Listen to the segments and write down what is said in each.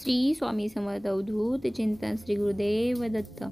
श्री स्वामी समर्थ अवधूत चिंतन श्री गुरुदेव दत्त.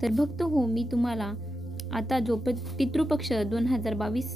तर भक्त हो मी तुम्हाला आता जो प पितृपक्ष दोन हजार बावीस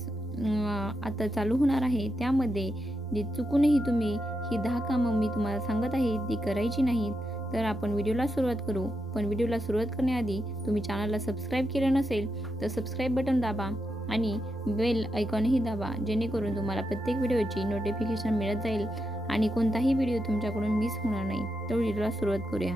आता चालू होणार आहे. त्यामध्ये जे चुकूनही तुम्ही ही दहा कामं मी तुम्हाला सांगत आहे ती करायची नाहीत. तर आपण व्हिडिओला सुरुवात करू. पण व्हिडिओला सुरुवात करण्याआधी तुम्ही चॅनलला सबस्क्राईब केलं नसेल तर सबस्क्राईब बटन दाबा आणि बेल आयकॉनही दाबा जेणेकरून तुम्हाला प्रत्येक व्हिडिओची नोटिफिकेशन मिळत जाईल. आणि कोणताही व्हिडिओ तुमच्याकडून मिस होणार नाही तर व्हिडिओला सुरुवात करूया.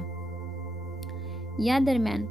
या दरम्यान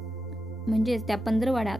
म्हणजेच त्या पंधरवाड्यात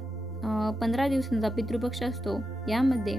पंधरा दिवसांचा पितृपक्ष असतो. यामध्ये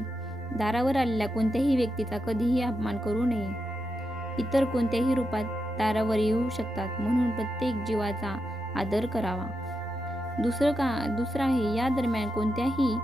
दारावर आलेल्या कोणत्याही व्यक्तीचा कधीही अपमान करू नये. इतर कोणत्याही रूपात दारावर येऊ शकतात म्हणून प्रत्येक जीवाचा आदर करावा. दुसरं का दुसरं आहे या दरम्यान कोणत्याही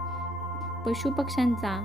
पशुपक्ष्यांचा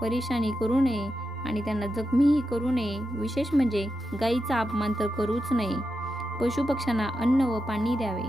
परेशानी करू नये आणि त्यांना जखमीही करू नये. विशेष म्हणजे गायीचा अपमान तर करूच नये. पशुपक्ष्यांना अन्न व पाणी द्यावे.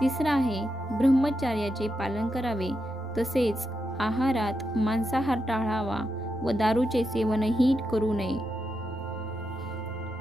तिसरं आहे ब्रह्मचार्याचे पालन करावे. तसेच आहारात मांसाहार टाळावा व दारूचे सेवनही करू नये.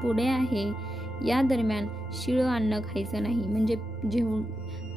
पुढे आहे या दरम्यान शिळं अन्न खायचं नाही. म्हणजे जेव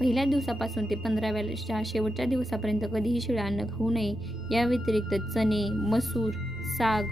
पहिल्या दिवसापासून ते पंधराव्या शेवटच्या दिवसापर्यंत कधीही शिळं अन्न खाऊ नये. या व्यतिरिक्त चणे मसूर साग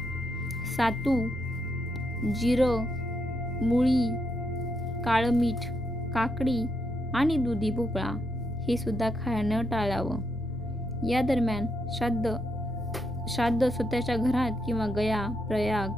सातू जिरं मुळी काळं मीठ काकडी आणि दुधी भोपळा हे सुद्धा खाणं टाळावं. या दरम्यान श्राद्ध श्राद्ध स्वतःच्या घरात किंवा गया प्रयाग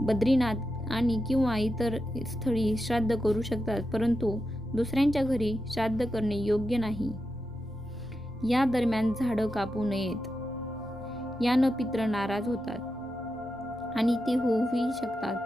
बद्रीनाथ आणि किंवा इतर स्थळी श्राद्ध करू शकतात परंतु दुसऱ्यांच्या घरी श्राद्ध करणे योग्य नाही. या दरम्यान झाडं कापू नयेत. यानं पित्र नाराज होतात. आणि ते होऊही शकतात.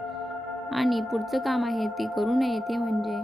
आणि पुढचं काम आहे ते करू नये ते म्हणजे.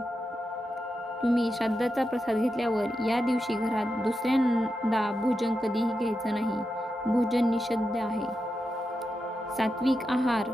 तुम्ही श्राद्धाचा प्रसाद घेतल्यावर या दिवशी घरात दुसऱ्यांदा भोजन कधीही घ्यायचं नाही. भोजन निषिद्ध आहे. सात्विक आहार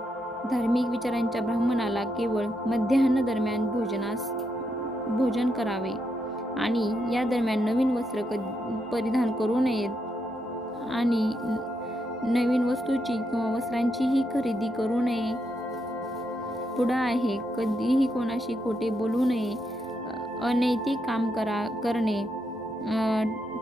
धार्मिक विचारांच्या ब्राह्मणाला केवळ मध्यान्ह दरम्यान भोजनास भोजन करावे. आणि या दरम्यान नवीन वस्त्र क परिधान करू नयेत. आणि नवीन वस्तूची किंवा वस्त्रांचीही खरेदी करू नये. पुढं आहे कधीही कोणाशी खोटे बोलू नये. अनैतिक काम करा करणे.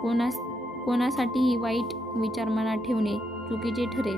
कोणास कोणासाठीही वाईट विचार मनात ठेवणे चुकीचे ठरेल.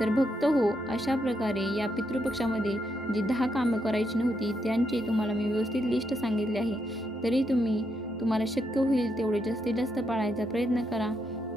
तर भक्त हो अशा प्रकारे या पितृपक्षामध्ये जी दहा कामं करायची नव्हती त्यांची तुम्हाला मी व्यवस्थित लिस्ट सांगितली आहे. तरी तुम्ही तुम्हाला शक्य होईल तेवढे जास्तीत जास्त पाळायचा प्रयत्न करा.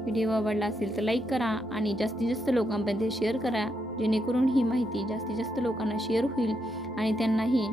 व्हिडिओ आवडला असेल तर लाईक करा आणि जास्तीत जास्त लोकांपर्यंत शेअर करा. जेणेकरून ही माहिती जास्तीत जास्त लोकांना शेअर होईल आणि त्यांनाही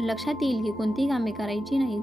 लक्षात येईल की कोणतीही कामे करायची नाहीत.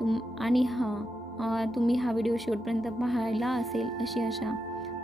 तुम आणि हा तुम्ही हा व्हिडिओ शेवटपर्यंत पाहायला असेल अशी आशा.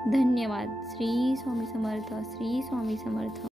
धन्यवाद. श्री स्वामी समर्थ श्री स्वामी समर्थ.